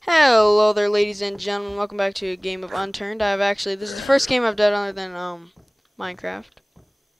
Hello there, ladies and gentlemen. Welcome back to a game of Unturned. I've actually this is the first game I've done other than um Minecraft,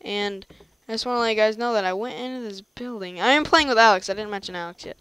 and I just want to let you guys know that I went into this building. I am playing with Alex. I didn't mention Alex yet.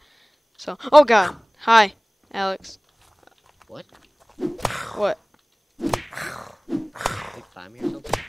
So, oh God, hi, Alex. What? What? Like find me or something?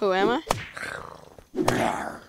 Who am I? No,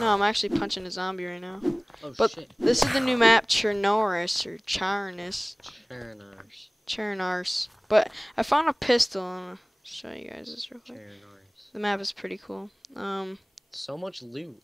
I'm actually punching a zombie right now. Oh But shit. this is the new map, Chernoris or Charnus, Chernars. Chernars. But I found a pistol. I'm gonna show you guys this real quick. Chernars. The map is pretty cool. Um, So much loot.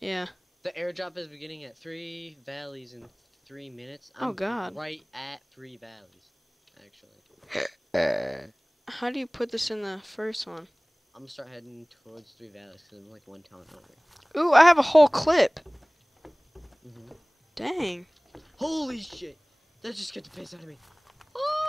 yeah. The airdrop is beginning at three valleys in three minutes. Oh, I'm God. Right at three valleys, actually. How do you put this in the first one? I'm gonna start heading towards three valleys because I'm like one town over. Ooh, I have a whole clip. hmm Dang. Holy shit! That just scared the piss out of me.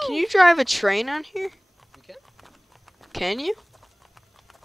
Can you drive a train on here? You can? Can you?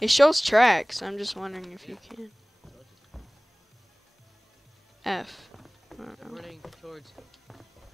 It shows tracks. I'm just wondering if you can. F. I'm running towards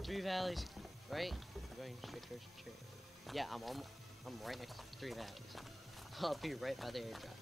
three valleys, right? I'm going straight towards. Yeah, I'm almost, I'm right next to three valleys. I'll be right by the airdrop.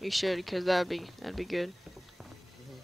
You should, because that'd be that'd be good. Mhm.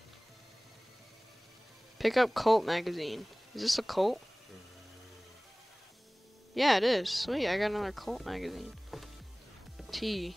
Pick up Colt magazine. Is this a Colt? Yeah, it is. Sweet, I got another Colt magazine. T.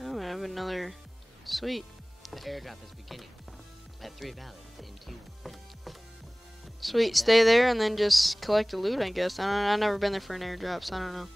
Oh, I have another. Sweet. The airdrop is beginning at three valleys in two minutes. Sweet, stay there and then just collect the loot, I guess. I don't, I've never been there for an airdrop, so I don't know.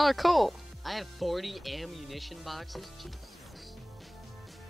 Another Colt! I have 40 ammunition boxes. Jesus.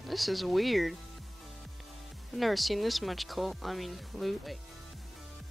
This is weird. I've never seen this much Colt. I mean, loot. Wait.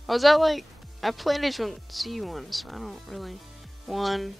Oh, is that like. I played H1Z1, so I don't really. One.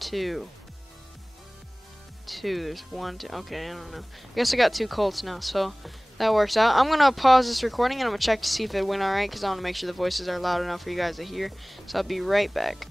Two. Two. There's one, two. Okay, I don't know. I guess I got two Colts now, so that works out. I'm gonna pause this recording and I'm gonna check to see if it went alright, because I wanna make sure the voices are loud enough for you guys to hear. So I'll be right back.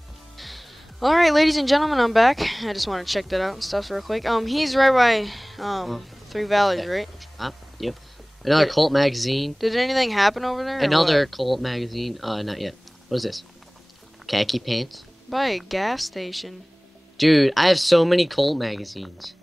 Alright, ladies and gentlemen, I'm back. I just want to check that out and stuff real quick. Um, he's right by um Oh. Three Valleys, right? Yep. Another Wait. Colt magazine. Did anything happen over there? Another Colt magazine. Uh, not yet. What is this? Khaki pants. by a gas station. Dude, I have so many Colt magazines.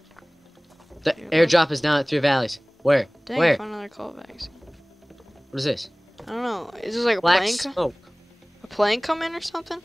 The Yeah. airdrop is now at Three Valleys. Where? Dang, I Where? found another call magazine. What is this? I don't know. Is this like a Black plane? Smoke. a plane come in or something?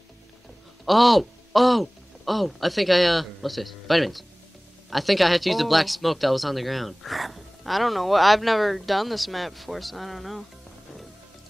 Oh, oh, oh! I think I uh, what's this? Vitamins. I think I have to use the black Oh. smoke that was on the ground. I don't know. I've never done this map before, so I don't know.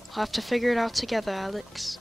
We'll have to figure it out together, Alex.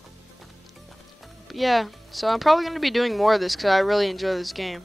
But yeah, so I'm probably gonna be doing more of this because I really enjoy this game.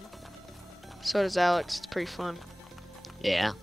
So does Alex. It's pretty fun. Yeah.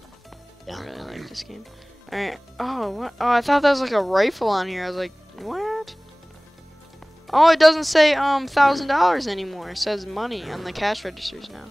I really like this game. Alright. Oh, what? Oh, I thought that was like a rifle on here. I was like, what? Oh, it doesn't say um thousand dollars anymore. It says money on the cash registers now.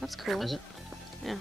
That's cool. Is it? Yeah.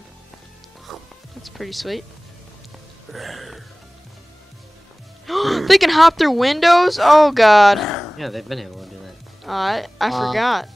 That's pretty sweet. they can hop through windows. Oh God. Yeah, they've been able to do that. Uh, I I Uh, forgot.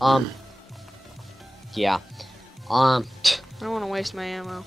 Um. Yeah. Um. I don't want to waste my ammo.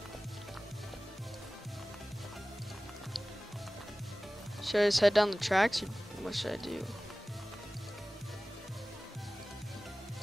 Should I just head down the tracks, or what should I do?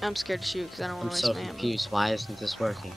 I'm scared to shoot because I don't want to waste so my ammo. confused. Why isn't this working?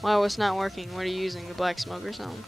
Why was not working? What are you using? The black smoke or something?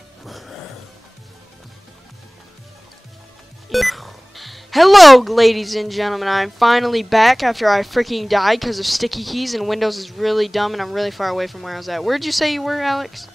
Hello, ladies and gentlemen. I'm finally back after I freaking died because of sticky keys and Windows is really dumb and I'm really far away from where I was at. Where'd you say you were, Alex?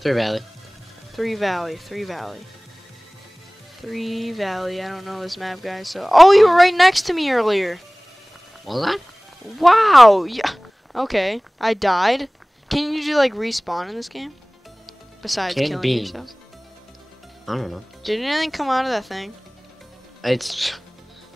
Three Valley. Three Valley, Three Valley. Three Valley. I don't know this map, guys. So, oh, you were right next to me earlier. Was that? Wow. Yeah. Okay. I died. Can you do like respawn in this game? Besides Can killing be. yourself. I don't know. Did anything come out of that thing? It's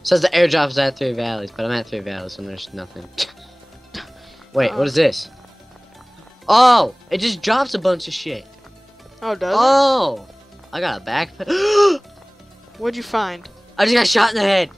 says the airdrop's at Three Valleys, but I'm at Three Valleys and there's nothing. Wait, Uh-oh. what oh. is this? Oh, it just drops a bunch of shit. Oh, does it? Oh, I got a backpack. What'd you find? I just got shot in the head.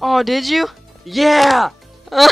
Oh, did you? Yeah. there's,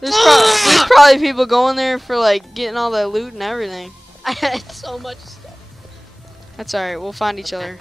prob- there's probably people going there for like getting all the loot and everything. I had so much stuff. That's alright, we'll find each other.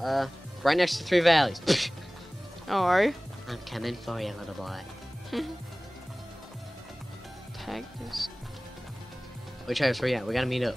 Uh, right next to Three Valleys. Oh, are you? I'm coming for you, little boy. Tag this. Wait, Travis, where you at? We gotta meet up.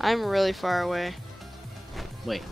I'm really far away. Wait.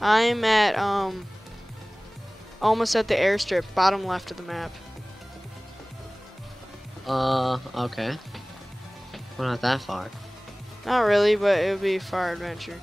I'm at, um, almost at the airstrip, bottom left of the map. Uh, okay. We're not that far. Not really, but it would be a far adventure.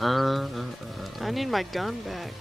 Uh, uh, uh, uh. I need my gun back.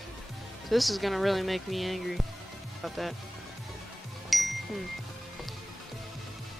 This is gonna really make me angry about that.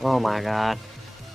Oh my god.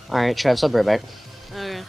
Alright, Travis, I'll be right back. Okay.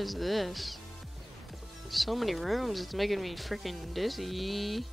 Is this? So many rooms, it's making me freaking dizzy.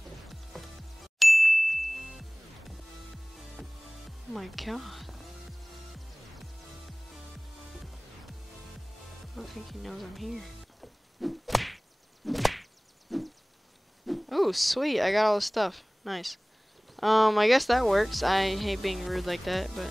Oh my god. I don't think he knows I'm here. Oh, sweet. I got all the stuff. Nice. Um, I guess that works. I hate being rude like that, but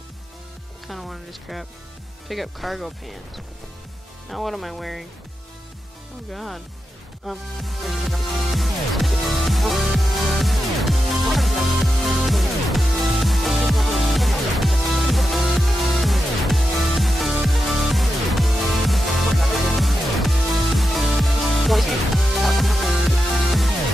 kind of wanted this crap. Pick up cargo pants. Now what am I wearing? Oh god. Um.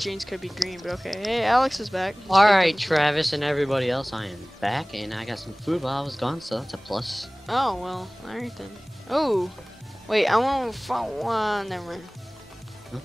Jeans could be green, but okay. Hey, Alex is back. Picked Alright, up- Travis and everybody else, I am back, and I got some food while I was gone, so that's a plus. Oh well, alright then. Oh, wait, I want to one. Never mind. Huh?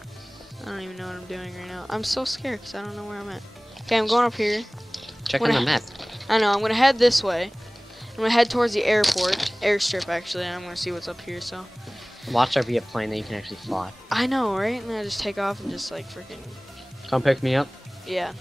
I don't even know what I'm doing right now. I'm so scared because I don't know where I'm at. Okay, I'm going up here. Check on I- the map. I know. I'm gonna head this way. I'm gonna head towards the airport, airstrip actually, and I'm gonna see what's up here. So Watch there be a plane that you can actually fly. I know, right? And then I just take off and just like freaking Come pick me up. yeah.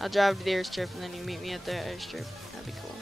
I'll drive to the airstrip and then you meet me at the airstrip. That'd be cool.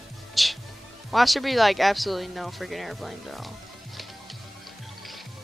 Watch should be like absolutely no freaking airplanes at all.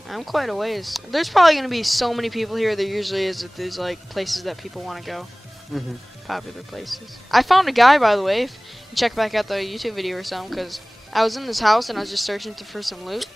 I'm quite a ways. There's probably gonna be so many people here. There usually is at these like places that people want to go. Mm-hmm. Popular places. I found a guy by the way. If you check back out the YouTube video or something, because I was in this house and I was just searching for some loot,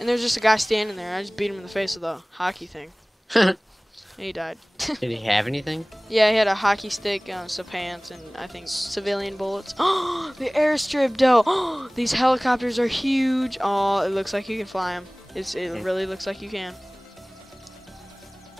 and there's just a guy standing there. I just beat him in the face with a hockey thing. And he died. Did he have anything? Yeah, he had a hockey stick, uh, some pants, and I think civilian bullets. Oh, the airstrip, though. Oh, these helicopters are huge. Oh, it looks like you can fly them. It's, it Hmm. really looks like you can.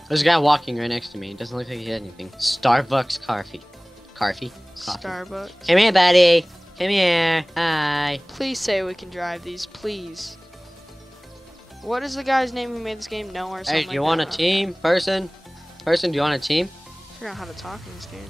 There's a guy walking right next to me. It doesn't look like he had anything. Starbucks coffee. Coffee? Coffee. Starbucks. Come here, buddy. Come here. Hi. Please say we can drive these, please. What is the guy's name who made this game? Noah or something Hey, do like you want a team, person? Person, do you want a team? I forgot how to talk in this game.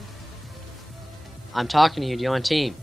I'm talking to you. Do you want a team?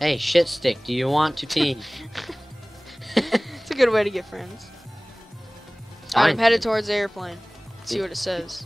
Hey, shit stick. Do you want to team? It's a good way to get friends. I'm headed towards the airplane. See what it says.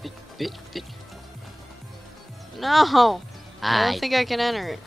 No! I don't think I can enter it.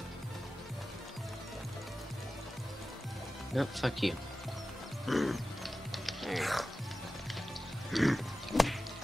Nope, fuck you. Alright.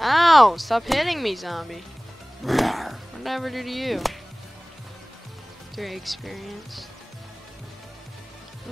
Ow! Oh, stop hitting me, zombie. What did I ever do to you? Three experience.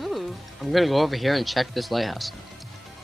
Ooh. I'm gonna go over here and check this lighthouse.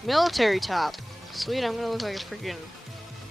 Military top. Sweet, I'm gonna look like a freaking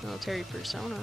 military persona.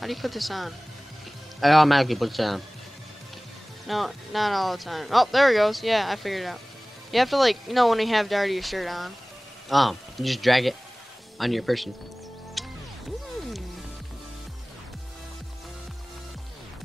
How do you put this on? I automatically put down. No, not all the time. Oh, there it goes. Yeah, I figured it out. You have to like, you know, when you have dirty your shirt on. Oh, you just drag it on your person. Mm.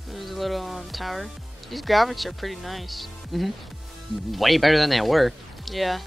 There's a little um, tower. These graphics are pretty nice. Mhm. Mm Way better than they were. Yeah.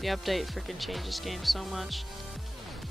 The update freaking changes game so much.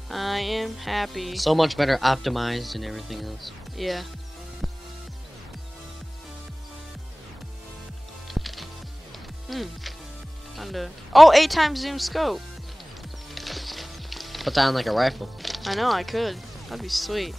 I am happy. So much better optimized and everything else. Yeah. Hmm. Kinda. Oh, eight times zoom scope. Put that on like a rifle. I know I could. That'd be sweet.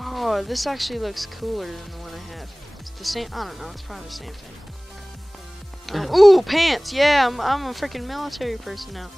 Oh, this actually looks cooler than the one I have. It's the same. I don't know. It's probably the same thing. Um, ooh, pants. Yeah, I'm, I'm a freaking military person now.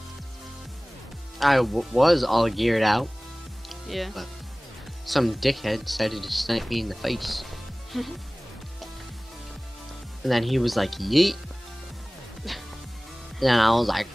I w- was all geared out. Yeah. Some dickhead decided to snipe me in the face. and then he was like, yeet. and then I was like,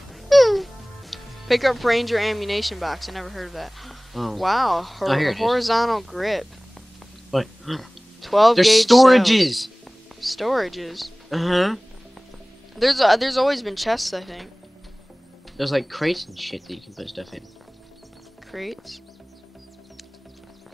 Pick up Ranger ammunition box. I never heard of that. oh. Wow. Hor- Oh, here it is. horizontal grip. But 12 there's gauge storages. cells. Storages. Uh huh. There's uh, there's always been chests, I think. There's like crates and shit that you can put stuff in. Crates.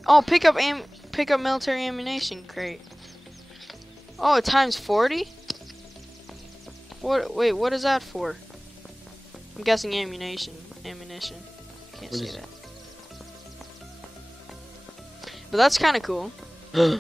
Oh, pick up am pick up military ammunition crate. Oh, times 40? What wait, what is that for? I'm guessing ammunition. Ammunition. Can't What see that. But that's kind of cool. I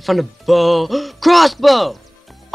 found a bow. Crossbow!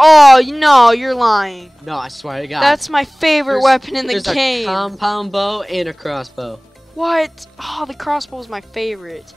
Oh, no, you're lying. No, I swear to God. That's my favorite There's- weapon in the There's game. a compound bow and a crossbow. what? Oh, the crossbow is my favorite.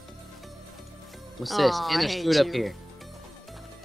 What's this? And there's food up here.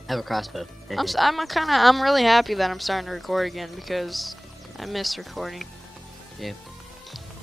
I have a crossbow. I'm s- I'm kind of I'm really happy that I'm starting to record again because I miss recording. Yeah.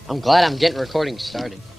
I'm glad I'm getting recording started.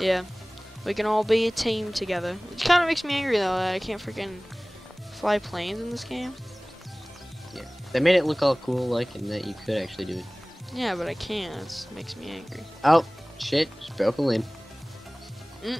Yeah, we can all be a team together. It kind of makes me angry though that I can't freaking fly planes in this game. Yeah. They made it look all cool, like, and that you could actually do it. Yeah, but I can't. It makes me angry. Oh, shit. Just broke a limb. Mm.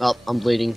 Oh, I'm bleeding.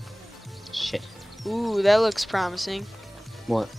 Shit. Ooh, that looks promising. What?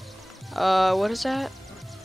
Uh, what is that?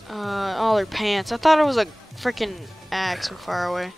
Uh, all they're pants. I thought it was a freaking axe from far away.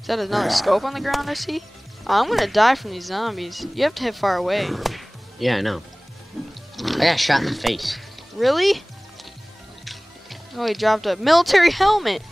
Is that another scope on the ground I see? Oh, I'm gonna die from these zombies. You have to hit far away. Yeah, I know. I got shot in the face. Really? Oh, he dropped a military helmet.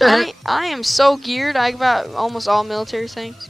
I, I am so geared. I got almost all military things.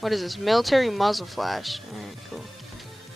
What is this? Military muzzle flash. Alright, cool.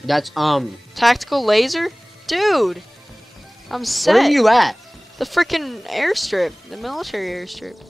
That's, um, Tactical laser? Dude! I'm set. where are you at? The freaking airstrip. The military airstrip.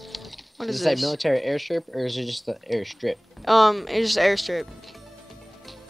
What is Is this? military airstrip or is it just the airstrip? um, it's just airstrip.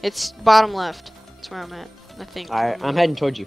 It's bottom left. That's where I'm at. I think. Alright, I'm heading towards you.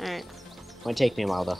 Alright. Might take me a while though.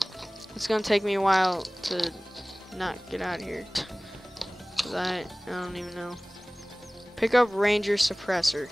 It's gonna take me a while to not get out of here. Cause I, I don't even know. Pick up Ranger Suppressor.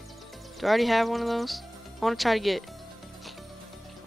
Do I already have one of those? I wanna try to get.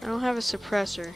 I don't have a suppressor.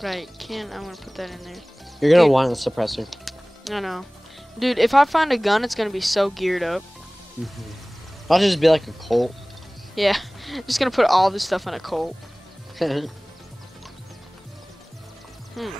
But I can, I'm gonna put that in there. You're gonna want a suppressor. I know. Dude, if I find a gun, it's gonna be so geared up. I'll just be like a Colt. Yeah. just gonna put all this stuff on a Colt. Hmm.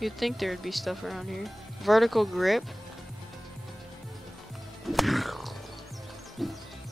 You'd think there would be stuff around here. Vertical grip.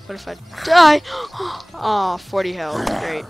What if I die? oh, 40 health. Great.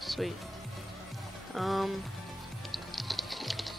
Sweet. Um,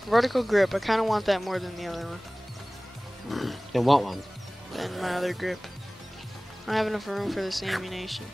vertical grip. I kind of want that more than the other one. you want one. Than my other grip. I don't have enough room for this ammunition.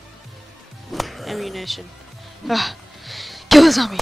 Ammunition. Ah, kill the zombie.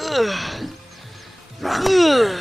Ugh. Ugh.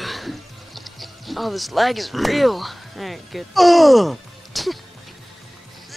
Oh, this lag is real. Alright, good. Ugh!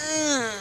Ugh.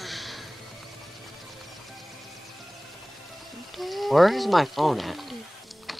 Where is my phone at?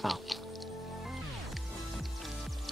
Oh.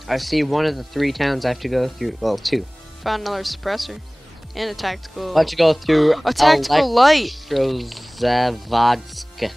I see one of the three towns I have to go through. Well, two. Found another suppressor. And a tactical. To go through a tactical light. Elektrozavodsk.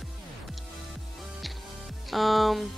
Um,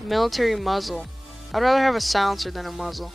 military muzzle. I'd rather have a silencer than a muzzle.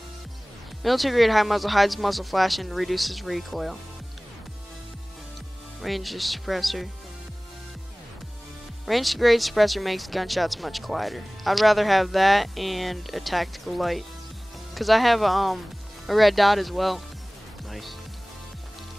Military grade high muzzle hides muzzle flash and reduces recoil. Range suppressor. Range grade suppressor makes gunshots much quieter. I'd rather have that and a tactical light. Cause I have um a red dot as well. Nice.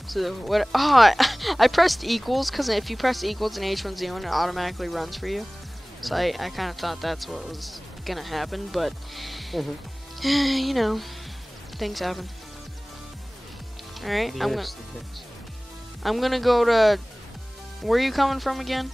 So what? Oh, I, I pressed equals because if you press equals in H1Z1, it automatically runs for you. So I, I kind of thought that's what was gonna happen, but Mhm. you know, things happen. All right, I'm gonna. I'm gonna go to. Where are you coming from again?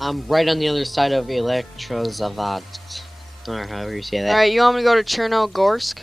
I'm right on the other side of Elektrozavodsk. Or however you say that. All right, you want me to go to Chernogorsk?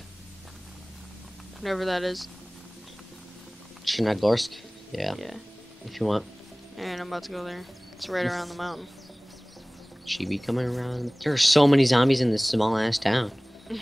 Whatever that is. Chernogorsk. Yeah, Yeah. if you want. And I'm about to go there. It's right around the mountain. Chibi coming around. There are so many zombies in this small ass town.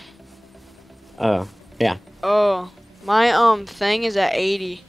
Oh, yeah. Oh, my um thing is at 80.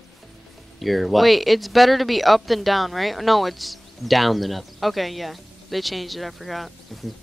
you're what? Wait, it's better to be up than down, right? No, it's Down than up. okay. Yeah, they changed it. I forgot. Mhm.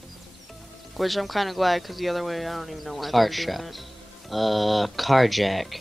Which I'm kind of glad because the other way I don't even know why Car they're doing shop. it. Uh, carjack.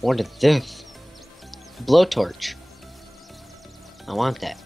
What is this? Blowtorch. I want that.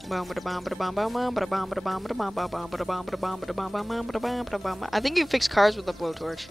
I think you fix cars with a blowtorch.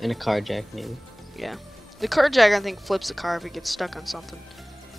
And a carjack, maybe. Yeah. The car jack, I think, flips the car if it gets stuck on something.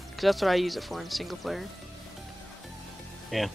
Because that's what I use it for in single player. Yeah.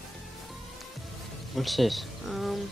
What's this? Um,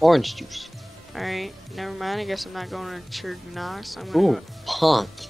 Orange juice. alright. Never mind. I guess I'm not going to Chernogorsk. I'm Ooh, going pont.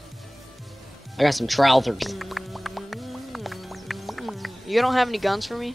I got some trousers. to. You don't have any guns for me?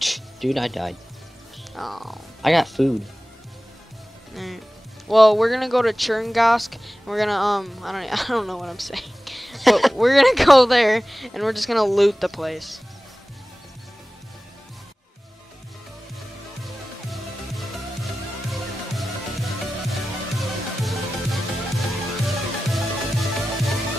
Dude, I died. Oh. I got food. Well, we're gonna go to Chernogorsk. And we're gonna um, I don't, I don't know what I'm saying, but we're gonna go there and we're just gonna loot the place.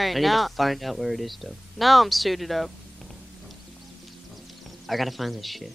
All I need now to find out where it is, though. now I'm suited up. I gotta find this shit.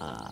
Uh,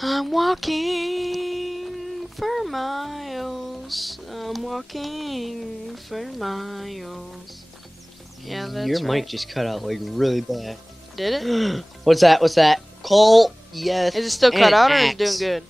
I'm walking for miles. I'm walking for miles. Yeah, that's Your right. mic just cut out like really bad. Did it? What's that? What's that? Cole. Yes. Is it still cut out or is it doing good?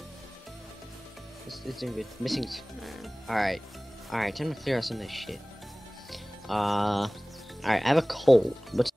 It's, it's doing good. Missing. Alright. All right. All right. Time to clear out some of this shit. Uh. All right. I have a coal. What's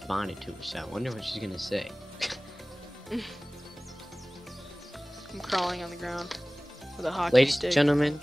responded to her, so I wonder what she's gonna say. I'm crawling on the ground with a hockey Ladies stick. and gentlemen,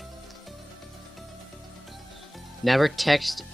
never text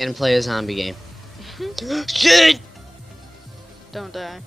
and play a zombie game. Shit! Don't die.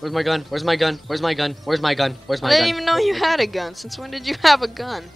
Where's my gun? Where's my gun? Where's my gun? Where's my gun? Where's my gun? I didn't even know you had a gun. Since when did you have a gun?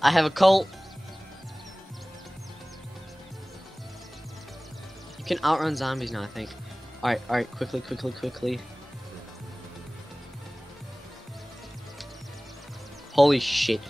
I have a Colt. Can outrun zombies now, I think. Alright, alright, quickly, quickly, quickly. Holy shit.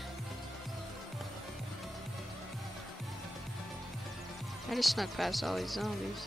I just snuck past all these zombies.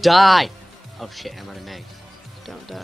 Die! Oh shit, I'm out of mag. Don't die.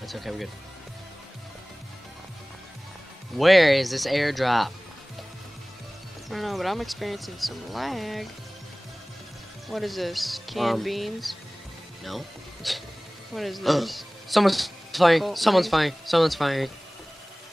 That's okay, we're good. Where is this airdrop? I don't know, but I'm experiencing some lag. What is this? Canned Um, beans? No. What is this? Someone's firing. Colt Someone's mag. firing. Someone's firing.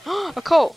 a Colt!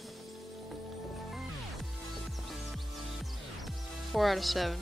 Four out of seven.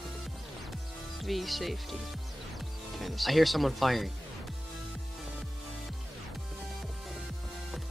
V safety. I hear someone firing.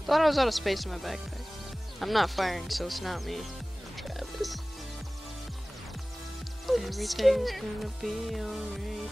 Thought I was out of space in my backpack. I'm not firing, so it's not me. Everything's gonna be alright.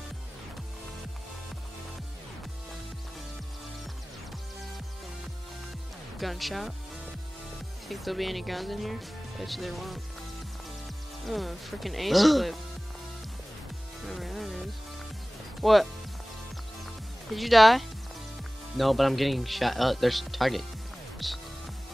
Gunshot. Think there'll be any guns in here? Bet you there won't. Oh, freaking ace clip. Whatever that is. What? Did you die? No, but I'm getting shot. Uh, there's target.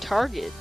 Target.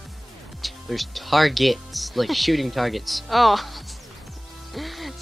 There's targets, like shooting targets. Oh.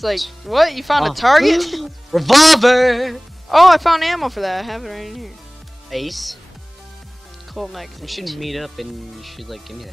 It's like, what? You found Oh. a target? Revolver. oh, I found ammo for that. I have it right in here. Ace. Colt magazine. We should meet up and you should like give me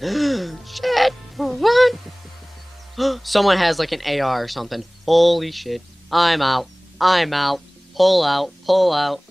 that. shit. Run. Someone has like an AR or something. Holy shit. I'm out. I'm out. Pull out. Pull out.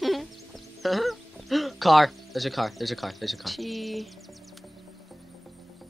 car. There's a car. There's a car. There's a car. T.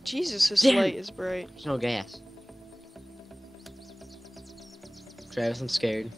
Jesus, this Damn. light is bright. There's no gas. Travis, I'm scared.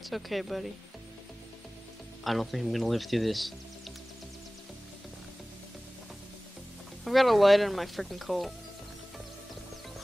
It's okay, buddy. I don't think I'm gonna live through this. I've got a light on my freaking Colt.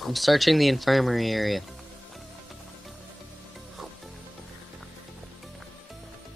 I'm searching the infirmary area.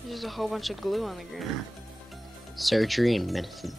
There's a whole bunch of glue on the ground. Surgery and medicine.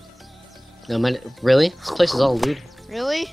No, med- really? This place is all looted. Really?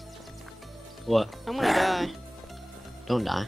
What? I'm gonna die. Don't die.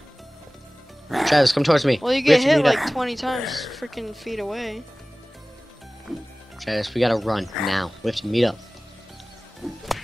Travis, come towards me. Well, you get to hit like up. 20 times freaking feet away. Travis, we gotta run now. We have to meet up.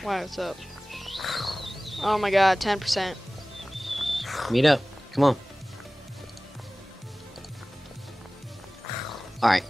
Wow, what's up? Oh my god, 10%. Meet up. Come on. Alright.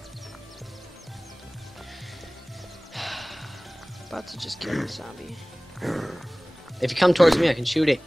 About to just kill the zombie. If you come towards me, I can shoot it.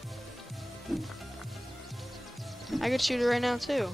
I could shoot it right now too.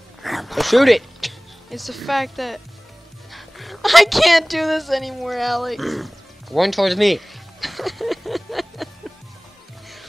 So shoot it! It's the fact that I can't do this anymore, Alex. Run towards me.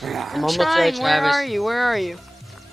I'm almost there, Trying. Where Travis. are you? Where are you?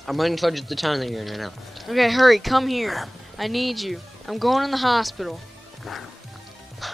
I'm running towards the town that you're in right now. Okay, hurry. Come here. I need you. I'm going in the hospital.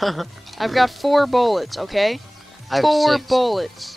I've got four bullets. Okay, I have four six. bullets.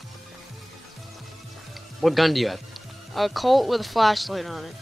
What gun do you have? A Colt with a flashlight on it.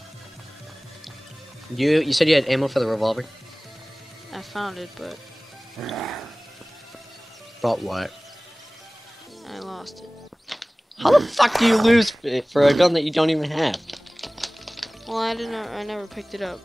You you said you had ammo for the revolver. I found it, but But what? I lost it. How the fuck do you lose for a gun that you don't even have? Well, I didn't. I never picked it up.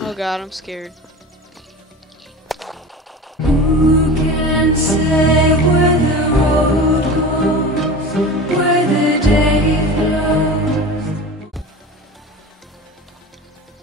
Oh God, I'm scared. Who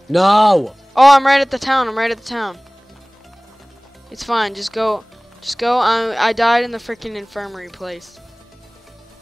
No. Oh, I'm right at the town. I'm right at the town. It's fine. Just go. Just go. I I died in the freaking infirmary place.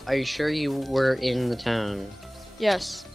Are you sure you were in the town? Yes.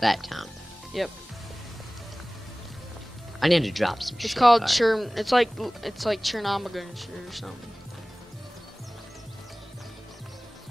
That town. Yep. I need to drop some It's shit. called. Chern. It's like it's like Chernobyl or something.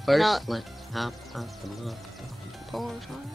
First, Now- let hop off the. Polar song?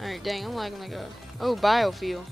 Alright. Dang, I'm lagging like a. Oh, biofuel.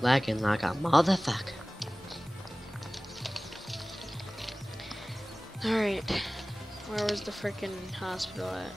Lacking like a motherfucker. Alright. Where was the freaking hospital at?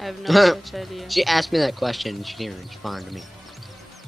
I have no such idea. She asked me that question and she didn't respond to me.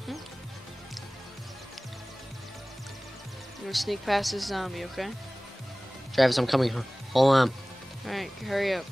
Hmm? I'm gonna sneak past this zombie, okay? Travis, I'm coming. Hold on. Alright, hurry up.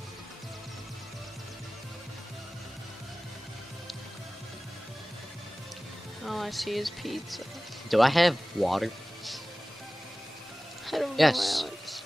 All I see is pizza. Do I have water? I don't Yes. know, Alex.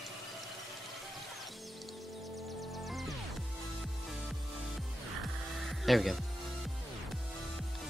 There we go.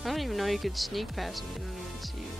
I don't even know you could sneak past me. I don't even see you.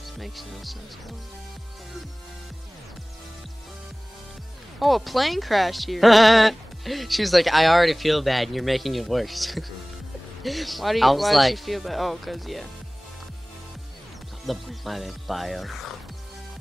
This makes no sense. at. Oh, a plane crashed here. She's like, I already feel bad and you're making it worse. Why do you? Why like- does she feel bad? Oh, cause yeah. the my bio.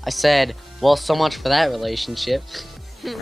I said, well, so much for that relationship.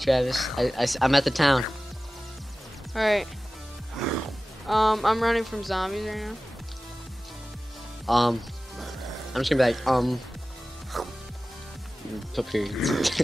Travis, I, I, am at the town. All right. Um, I'm running from zombies right now. Um, I'm just gonna be like, um, periods.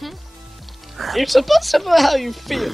You're supposed to know how you feel.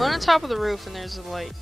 We're on the top of the roof and there's a light,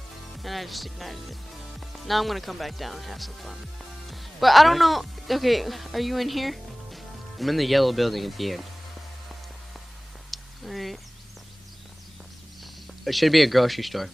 and I just ignited it. Now I'm gonna come back down and have some fun. But I don't know. Okay, are you in here? I'm in the yellow building at the end. All right. It should be a grocery store.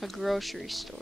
A grocery store.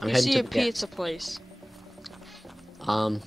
I'm you heading see to a pizza place. Um,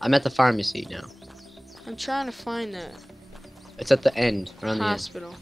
I'm at the pharmacy now. I'm trying to find that It's at the end, around the end. hospital.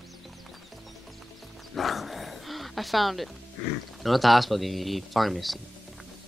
I found it. No, not the hospital, the pharmacy.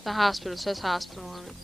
The hospital says hospital on it.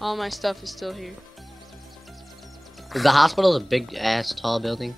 All my stuff is still here. Is the hospital a big ass tall building?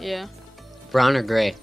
Yeah, Brown or gray?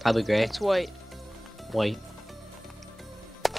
Probably gray. it's white. White.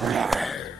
Alright,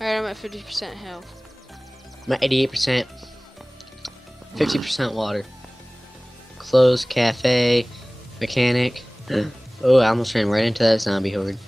I'm at 50% health. I'm at 88%. 50% water. Closed cafe. Mechanic. oh, I almost ran right into that zombie horde.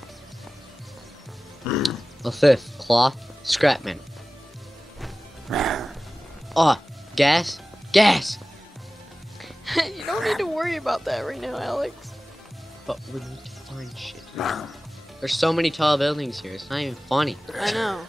A fifth. Cloth. Scrapman. Oh, ah, gas. Gas! you don't need to worry about that right now, Alex. But we need to find shit. There's so many tall buildings here. It's not even funny. I know.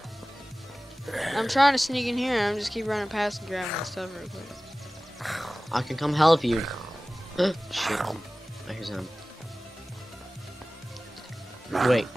I'm trying to sneak in here and I'm just keep running past and grabbing my stuff real quick. I can come help you. Huh? Shit. I hear some. Wait.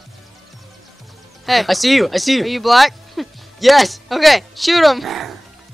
Hey, I see you. I see you. are you. you black? Yes. Okay, shoot him.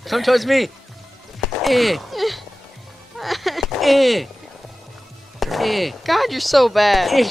Come towards me. Eh. Eh. Eh. God, you're so bad. Eh.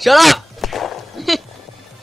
Shut up.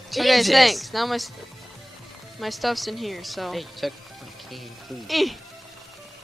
Okay, thanks. Now my my stuff's in here, so Hey, took my food. Eh.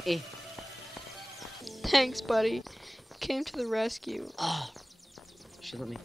Eh. thanks, buddy. Came to the rescue. Oh. Should let me.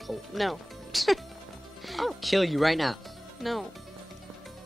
Cold. No, I'll kill you right now. no.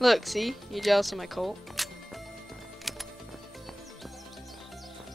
Look, see, you jealous of my colt?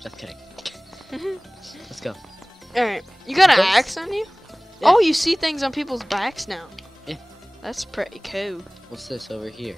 Just kidding. Let's go. All right, you got an axe on you? Yeah. Oh, you see things on people's backs now. Yeah. That's pretty cool. What's this over here?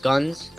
Guns.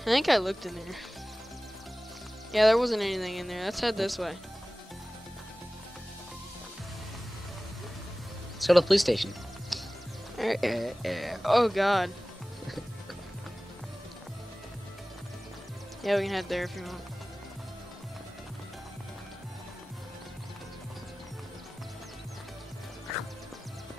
I think I looked in there. Yeah, there wasn't anything in there. Let's head this way. Let's go to the police station. Uh, uh, uh, oh God. yeah, we can head there if you want.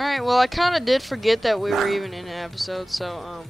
Alright, well I kinda did forget that we were even in an episode, so um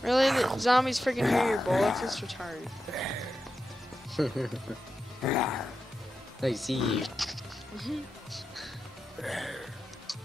Really? The zombies freaking hear your bullets? It's retarded. I see you.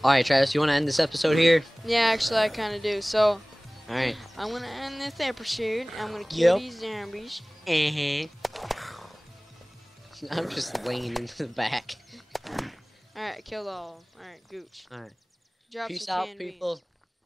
Alright, Travis, you want to end this episode here? Yeah, actually I kinda do. So Alright. I'm gonna end this episode. I'm gonna kill Yep. these zombies. Uh-huh. I'm just laying in the back. Alright, kill all. Alright, gooch. Alright. Drop Peace out, canned beans. people.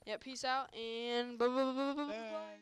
Yeah, peace out and bye bye bye bye bye. bye.